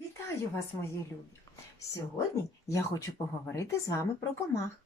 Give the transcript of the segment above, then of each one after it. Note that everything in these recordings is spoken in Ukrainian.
Вітаю вас, мої любі! Сьогодні я хочу поговорити з вами про комах.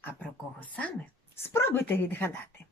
А про кого саме? Спробуйте відгадати.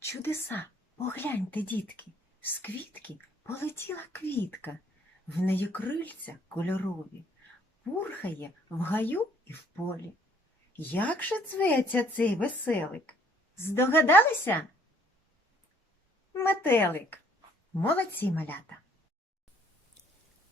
Чудеса, погляньте, дітки, з квітки полетіла квітка, в неї крильця кольорові, пурхає в гаю і в полі. Як же зветься цей веселик? Здогадалися? Метелик. Молодці малята.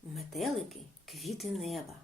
Метелики квіти неба.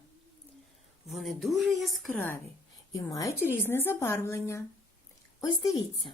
Вони дуже яскраві і мають різне забарвлення. Ось дивіться.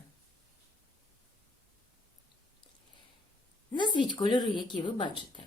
Назвіть кольори, які ви бачите.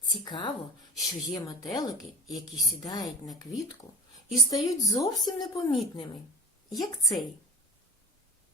Цікаво, що є метелики, які сідають на квітку і стають зовсім непомітними, як цей.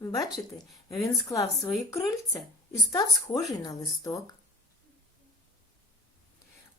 Бачите, він склав свої крильця і став схожий на листок.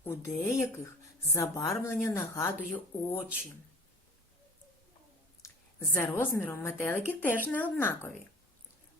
У деяких забарвлення нагадує очі. За розміром метелики теж не однакові.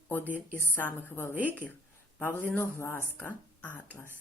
Один із самих великих павлиногласка атлас.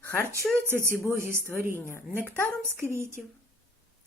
Харчуються ці божі створіння нектаром з квітів,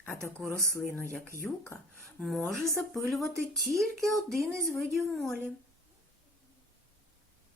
а таку рослину, як юка, може запилювати тільки один із видів молі.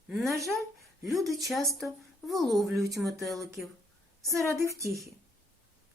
На жаль, люди часто виловлюють метеликів заради втіхи,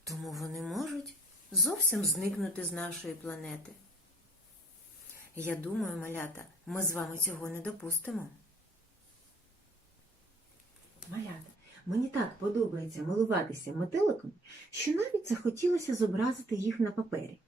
тому вони можуть зовсім зникнути з нашої планети. Я думаю, малята, ми з вами цього не допустимо. Малята, мені так подобається милуватися метеликом, що навіть захотілося зобразити їх на папері.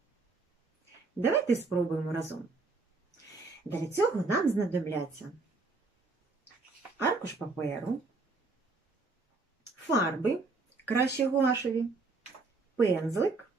Давайте спробуємо разом. Для цього нам знадобляться аркуш паперу, фарби, краще гуашеві, пензлик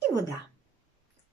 і вода.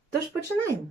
Тож починаємо.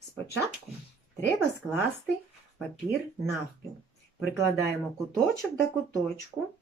Спочатку треба скласти папір навпіл. Прикладаємо куточок до куточку,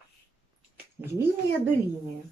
лінія до лінії.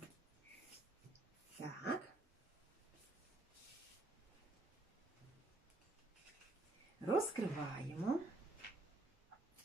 Так. Розкриваємо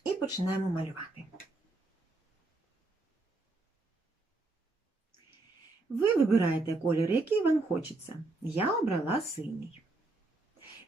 і починаємо малювати. Ви вибираєте колір, який вам хочеться. Я обрала синій.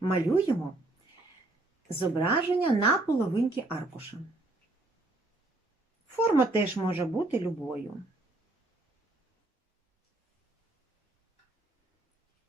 Малюємо зображення на половинки аркуша. Форма теж може бути любою.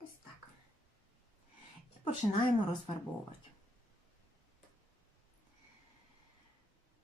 Ось так. І починаємо розфарбовувати.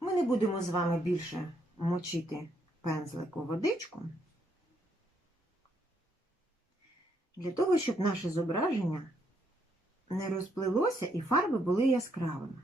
Ми не будемо з вами більше мочити пензлик у водичку. Для того, щоб наше зображення не розплилося і фарби були яскравими.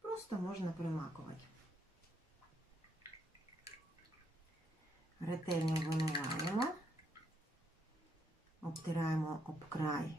Просто можна примакувати. Ретельно вимиваємо, обтираємо об край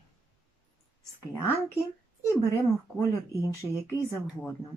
склянки і беремо в колір інший, який завгодно.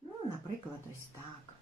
Ну, наприклад, ось так.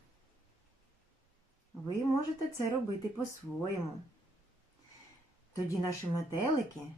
Ви можете це робити по-своєму. Тоді наші метелики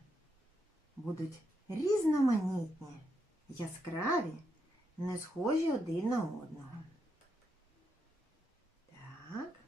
будуть різноманітні, яскраві, не схожі один на одного. Так.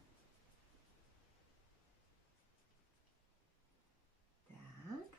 Так.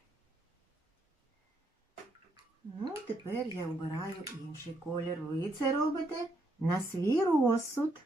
Ну, тепер я обираю інший колір. Ви це робите на свій розсуд.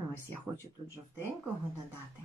Ось я хочу тут жовтенького додати.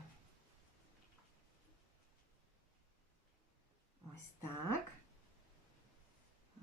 Ось так.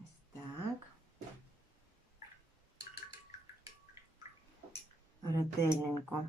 Ось так. Ретельненько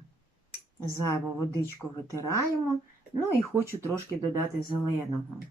зайву водичку витираємо. Ну і хочу трошки додати зеленого.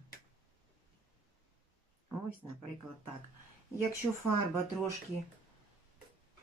Ось, наприклад, так. Якщо фарба трошки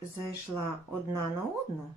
зайшла одна на одну,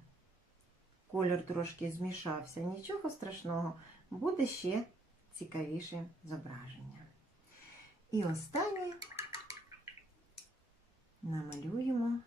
колір трошки змішався, нічого страшного, буде ще цікавіше зображення. І останнє намалюємо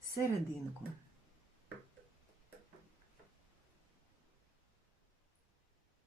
серединку.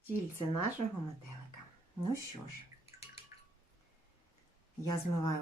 Тільце нашого метелика. Ну що ж, я змиваю